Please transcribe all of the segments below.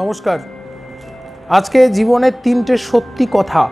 নমস্কার। আজকে জীবনের তিনটে সত্যি কথা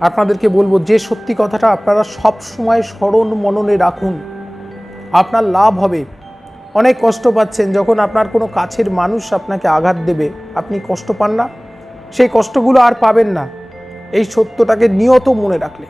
আপনাদেরকে বলব। যে সত্যি কথাটা আপনারা সব সময় স্মরণ মননে রাখুন। আপনার লাভ হবে। অনেক কষ্ট পাচ্ছেন যখন আপনার কোনো কাছের মানুষ আপনাকে আঘাত দেবে। আপনি কষ্ট পান না। সেই কষ্টগুলো আর পাবেন না। এই সত্যটাকে নিয়ত মনে রাখলে।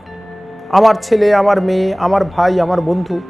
আমার ছেলে, আমার মেয়ে, আমার ভাই, আমার বন্ধু,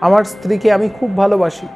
আমার স্ত্রীকে আমি খুব ভালোবাসি।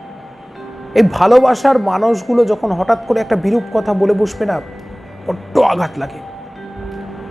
এই ভালোবাসার মানুষগুলো যখন হঠাৎ করে একটা বিরূপ কথা বলে বসবে না, বড্ড আঘাত লাগে।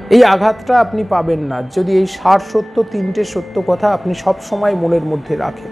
এই আঘাতটা আপনি পাবেন না। যদি এই সার সত্য, তিনটে সত্য কথা আপনি সব সময় মনের মধ্যে রাখেন।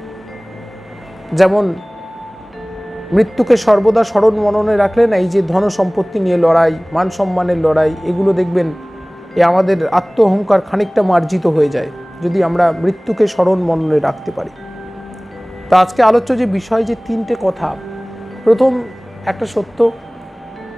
যেমন, মৃত্যুকে সর্বদা স্মরণ মননে রাখলেন, এই যে ধন সম্পত্তি নিয়ে লড়াই, মান সম্মানের লড়াই, এগুলো দেখবেন এ আমাদের আত্ম অহংকার খানিকটা মার্জিত হয়ে যায়, যদি আমরা মৃত্যুকে স্মরণ মননে রাখতে পারি। তো আজকে আলোচ্য যে বিষয় যে তিনটে কথা, প্রথম একটা সত্য,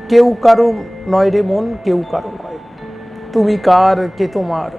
কেউ কারও নয় রে মন, কেউ কারও নয়। তুমি কার, কে তোমার?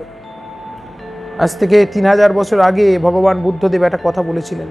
আজ থেকে তিন হাজার বছর আগে ভগবান বুদ্ধদেব একটা কথা বলেছিলেন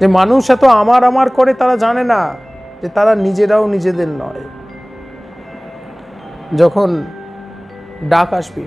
যে, মানুষ এত আমার আমার করে তারা জানে না যে তারা নিজেরাও নিজেদের নয়। যখন ডাক আসবে,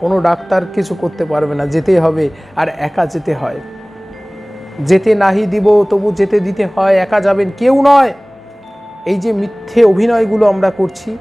কোনো ডাক্তার কিছু করতে পারবে না যেতে হবে, আর একা যেতে হয়। যেতে নাহি দিব, তবু যেতে দিতে হয়, একা যাবেন কেউ নয়। এই যে মিথ্যে অভিনয়গুলো আমরা করছি,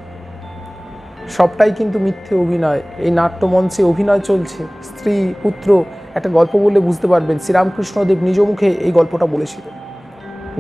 সবটাই কিন্তু মিথ্যে অভিনয়। এই নাট্যমঞ্চে অভিনয় চলছে। স্ত্রী, পুত্র, একটা গল্প বললে বুঝতে পারবেন শ্রীরামকৃষ্ণদেব নিজ মুখে এই গল্পটা বলেছিল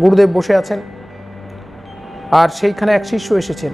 গুরুদেব বসে আছেন, আর সেইখানে এক শিষ্য এসেছেন।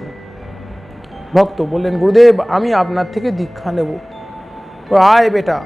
ভক্ত বললেন, গুরুদেব, আমি আপনার থেকে দীক্ষা নেব। আয় বেটা।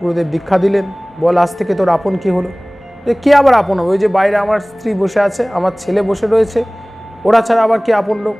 গুরুদেব দীক্ষা দিলেন। বল, আজ থেকে তোর আপন কি হলো? কে আবার আপন হবে? ওই যে বাইরে আমার স্ত্রী বসে আছে, আমার ছেলে বসে রয়েছে, ওরা ছাড়া আবার কে আপন লোক?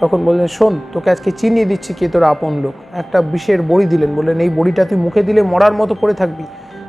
তখন বললেন, শোন, তোকে আজকে চিনিয়ে দিচ্ছি কে তোর আপন লোক। একটা বিষের বড়ি দিলেন, বললেন, এই বড়িটা তুই মুখে দিলে মরার মতো পড়ে থাকবি।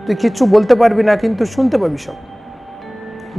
তুই কিচ্ছু বলতে পারবি না, কিন্তু শুনতে পাবি সব।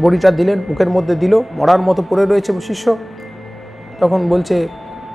বড়িটা দিলেন, মুখের মধ্যে দিল, মরার মতো পড়ে রয়েছে শিষ্য। তখন বলছে,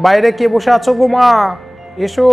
বাইরে কে বসে আছো গো মা? এসো।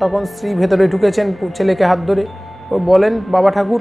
তখন স্ত্রী ভেতরে ঢুকেছেন, ছেলেকে হাত ধরে। ও বলেন, বাবা ঠাকুর,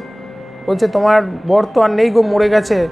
বলছে, তোমার বর তো আর নেই গো, মরে গেছে।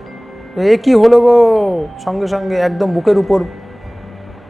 এ কী হলো গো? সঙ্গে সঙ্গে একদম বুকের উপর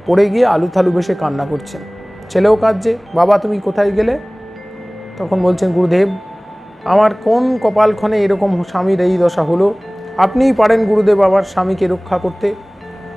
পড়ে গিয়ে আলু থালু বেশে কান্না করছেন। ছেলেও কাঁদছে, বাবা, তুমি কোথায় গেলে? তখন বলছেন, গুরুদেব, আমার কোন কপালক্ষণে এরকম স্বামীর এই দশা হলো? আপনিই পারেন গুরুদেব আমার স্বামীকে রক্ষা করতে।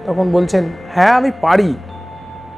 তখন বলছেন হ্যাঁ আমি পারি।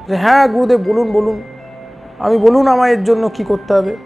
যে হ্যাঁ গুরুদেব, বলুন বলুন। আমি বলুন আমার এর জন্য কি করতে হবে?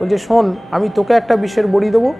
বলছে, শোন, আমি তোকে একটা বিষের বড়ি দেবো।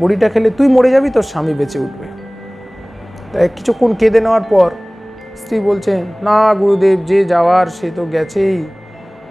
বড়িটা খেলে তুই মরে যাবি, তোর স্বামী বেঁচে উঠবে। তাই কিছুক্ষণ কেঁদে নেওয়ার পর স্ত্রী বলছেন না গুরুদেব, যে যাওয়ার সে তো গেছেই।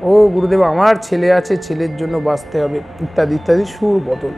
ও গুরুদেব, আমার ছেলে আছে, ছেলের জন্য বাঁচতে হবে। ইত্যাদি ইত্যাদি সুর, বদল।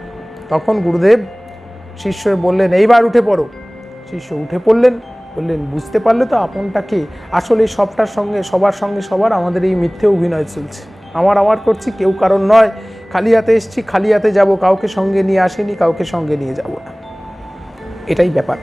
তখন গুরুদেব শিষ্য বললেন, এইবার উঠে পড়ো। শিষ্য উঠে পড়লেন, বললেন, বুঝতে পারলে তো আপনটাকে আসলে সবটার সঙ্গে, সবার সঙ্গে সবার আমাদের এই মিথ্যে অভিনয় চলছে। আমার আমার করছি, কেউ কারণ নয়। খালি হাতে এসছি খালি হাতে যাব, কাউকে সঙ্গে নিয়ে আসেনি, কাউকে সঙ্গে নিয়ে যাব না। এটাই ব্যাপার।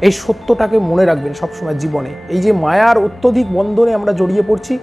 এই সত্যটাকে মনে রাখবেন সবসময় জীবনে। এই যে মায়ার অত্যধিক বন্ধনে আমরা জড়িয়ে পড়ছি,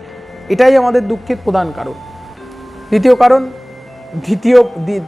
এটাই আমাদের দুঃখের প্রধান কারণ। দ্বিতীয় কারণ, দ্বিতীয়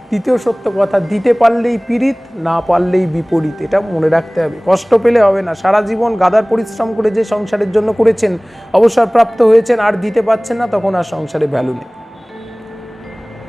দ্বিতীয় সত্য কথা, দিতে পারলেই পীড়িত, না পারলেই বিপরীত, এটা মনে রাখতে হবে। কষ্ট পেলে হবে না। সারা জীবন গাদার পরিশ্রম করে যে সংসারের জন্য করেছেন, অবসরপ্রাপ্ত হয়েছেন, আর দিতে পারছেন না, তখন আর সংসারে ভ্যালু নেই।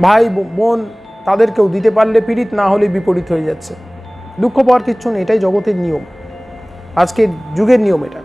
ভাই বোন, তাদেরকেও দিতে পারলে পীড়িত, না হলে বিপরীত হয়ে যাচ্ছে। দুঃখ পাওয়ার কিচ্ছু নেই, এটাই জগতের নিয়ম। আজকের যুগের নিয়ম এটা।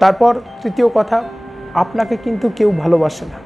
তারপর তৃতীয় কথা, আপনাকে কিন্তু কেউ ভালোবাসে না।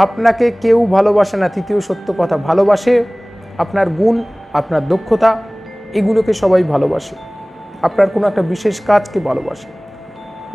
আপনাকে কেউ ভালোবাসে না, তৃতীয় সত্য কথা, ভালোবাসে আপনার গুণ, আপনার দক্ষতা, এগুলোকে সবাই ভালোবাসে। আপনার কোনো একটা বিশেষ কাজকে ভালোবাসে।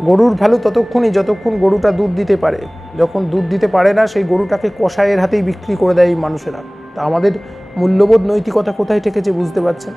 গরুর ভ্যালু ততক্ষণই, যতক্ষণ গরুটা দুধ দিতে পারে। যখন দুধ দিতে পারে না, সেই গরুটাকে কষায়ের হাতেই বিক্রি করে দেয় এই মানুষেরা। তা আমাদের মূল্যবোধ নৈতিকতা কোথায় ঠেকেছে বুঝতে পারছেন?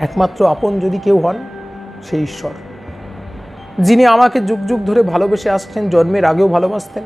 একমাত্র আপন যদি কেউ হন, সেই ঈশ্বর। যিনি আমাকে যুগ যুগ ধরে ভালোবেসে আসছেন, জন্মের আগেও ভালোবাসতেন।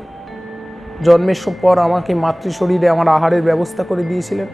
জন্মের পর আমাকে মাতৃ শরীরে আমার আহারের ব্যবস্থা করে দিয়েছিলেন।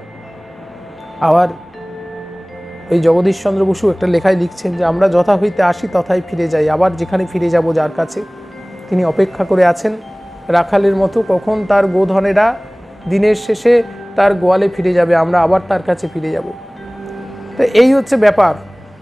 আবার ওই জগদীশচন্দ্র বসু একটা লেখায় লিখছেন যে, আমরা যথা হইতে আসি তথায় ফিরে যাই, আবার যেখানে ফিরে যাব যার কাছে। তিনি অপেক্ষা করে আছেন, রাখালের মতো কখন তার গোধনেরা দিনের শেষে তার গোয়ালে ফিরে যাবে, আমরা আবার তার কাছে ফিরে যাব। তো এই হচ্ছে ব্যাপার।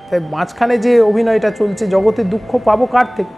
তাই মাঝখানে যে অভিনয়টা চলছে, জগতে দুঃখ পাবো কার থেকে?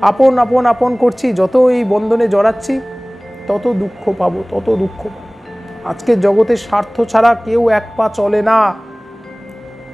আপন আপন আপন করছি, যত এই বন্ধনে জড়াচ্ছি, তত দুঃখ পাবো, তত দুঃখ পাবো। আজকের জগতে স্বার্থ ছাড়া কেউ এক পা চলে না।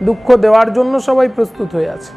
দুঃখ দেওয়ার জন্য সবাই প্রস্তুত হয়ে আছে।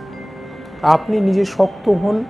আপনি নিজে শক্ত হন,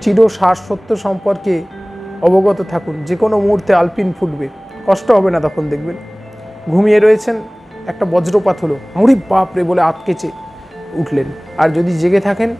চির শাশ্বত সম্পর্কে অবগত থাকুন। যে কোনো মুহূর্তে আলপিন ফুটবে, কষ্ট হবে না তখন দেখবেন। ঘুমিয়ে রয়েছেন, একটা বজ্রপাত হলো মুড়ি বাপরে বলে আটকেছে উঠলেন। আর যদি জেগে থাকেন,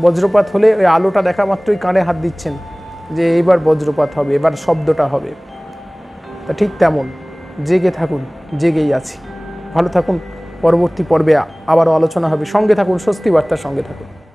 বজ্রপাত হলে ওই আলোটা দেখা মাত্রই কানে হাত দিচ্ছেন যে এইবার বজ্রপাত হবে, এবার শব্দটা হবে। তা ঠিক তেমন, জেগে থাকুন, জেগেই আছি। ভালো থাকুন। পরবর্তী পর্বে আবারও আলোচনা হবে। সঙ্গে থাকুন স্বস্তি বার্তার সঙ্গে থাকুন।